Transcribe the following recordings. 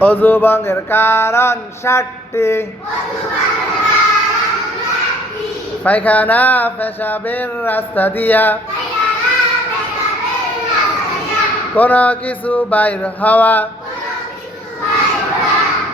অজু কারণ ষাটটি। পায়খানা পেশাবের রাস্তা দিয়া। কোন কিছু বাইর হাওয়া।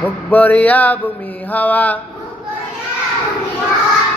মুখ বরিয়া ভূমি হাওয়া।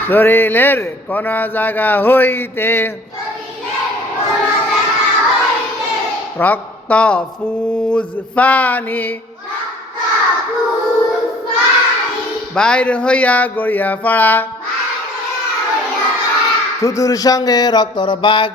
শরীরের কোন জায়গা হইতে। রক্ত ফুজ পানি। বাইর হইয়া গড়িয়া পড়া। থুতুর সঙ্গে রক্তর বাঘ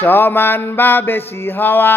সমান বা বেশি হওয়া।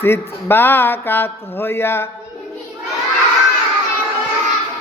শীত বা কাত হইয়া।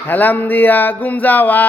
হেলাম দিয়া গুম যাওয়া।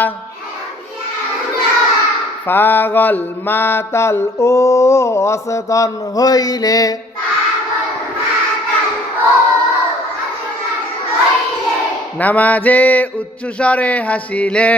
পাগল, মাতাল ও অচেতন হইলে নামাজে উচ্চস্বরে হাসিলে।